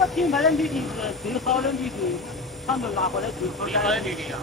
那品牌的履历是最好的履历，他们拿回来最好的履历啊。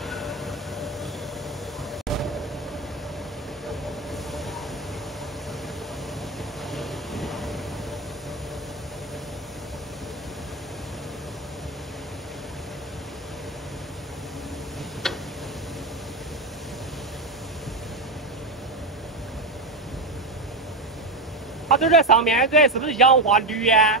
它这在上面这是不是氧化铝呀？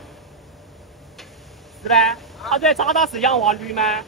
是呗？它这渣渣是氧化铝吗？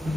あっ。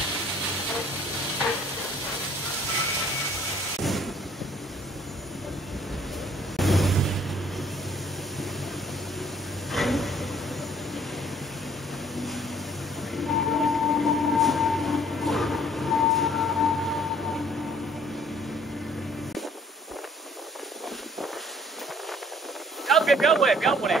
Không, kìa, kéo về, kéo về này.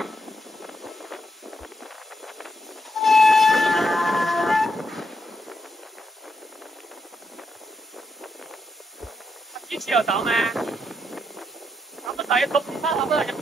chiều tao mà tao có thấy tụt tao không bao giờ chậm